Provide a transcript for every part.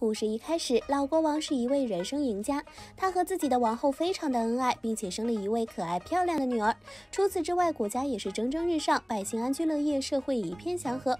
故事一开始，老国王是一位人生赢家，他和自己的王后非常的恩爱，并且生了一位可爱漂亮的女儿。除此之外，国家也是蒸蒸日上，百姓安居乐业，社会一片祥和。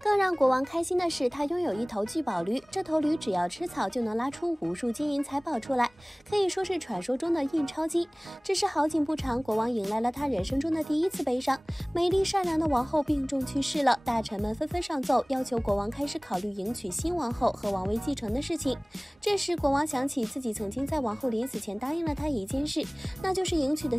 更让国王开心的是，他拥有一头聚宝驴。这头驴只要吃草，就能拉出无数金银财宝出来，可以说是传说中的印钞机。只是好景不长，国王迎来了他人生中的第一次悲伤。美丽善良的王后病重去世了，大臣们纷纷上奏，要求国王开始考虑迎娶新王后和王位继承的事情。这时，国王想起自己曾经在王后临死前答应了他一件事，那就是迎娶的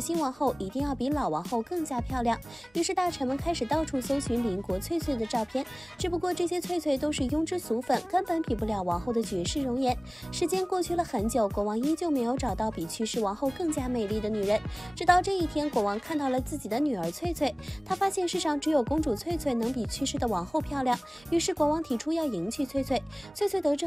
新王后一定要比老王后更加漂亮。于是，大臣们开始到处搜寻邻国翠翠的照片。只不过这些翠翠都是庸脂俗粉，根本比不了王后的绝世容颜。时间过去了很久，国王依旧没有找到比去世王后更加美丽的女人。直到这一天，国王看到了自己的女儿翠翠，他发现世上只有公主翠翠能比去世的王后漂亮。于是国王提出要迎娶翠翠。翠翠得知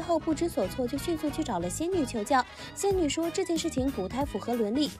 后不知所措，就迅速去找了仙女求教。仙女说这件事情不太符合伦理，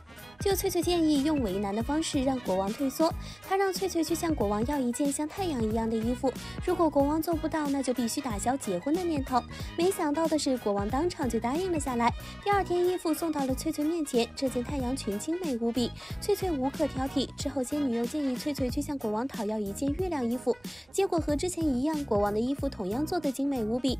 就翠翠建议用为难的方式让国王退缩。他让翠翠去向国王要一件像太阳一样的衣服，如果国王做不到，那就必须打消结婚的念头。没想到的是，国王当场就答应了下来。第二天，衣服送到了翠翠面前，这件太阳裙精美无比，翠翠无可挑剔。之后，仙女又建议翠翠去向国王讨要一件月亮衣服，结果和之前一样，国王的衣服同样做的精美无比。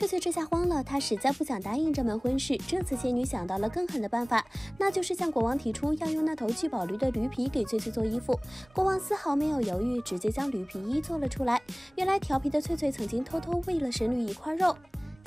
翠翠这下慌了，她实在不想答应这门婚事。这次仙女想到了更狠的办法，那就是向国王提出要用那头聚宝驴的驴皮给翠翠做衣服。国王丝毫没有犹豫，直接将驴皮衣做了出来。原来调皮的翠翠曾经偷偷喂了神驴一块肉。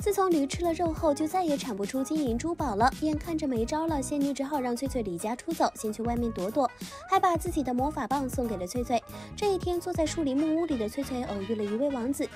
自从驴吃了肉后，就再也产不出金银珠宝了。眼看着没招了，仙女只好让翠翠离家出走，先去外面躲躲，还把自己的魔法棒送给了翠翠。这一天，坐在树林木屋里的翠翠偶遇了一位王子，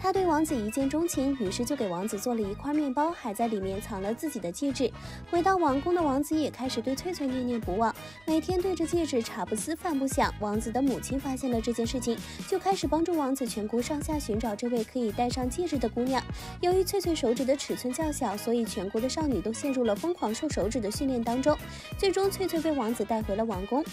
她对王子一见钟情，于是就给王子做了一块面包，还在里面藏了自己的戒指。回到王宫的王子也开始对翠翠念念不忘，每天对着戒指茶不思饭不想。王子的母亲发现了这件事情，就开始帮助王子全国上下寻找这位可以戴上戒指的姑娘。由于翠翠。手指的尺寸较小，所以全国的少女都陷入了疯狂瘦手指的训练当中。最终，翠翠被王子带回了王宫。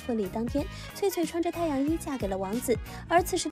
婚礼当天，翠翠穿着太阳衣嫁给了王子，而此时。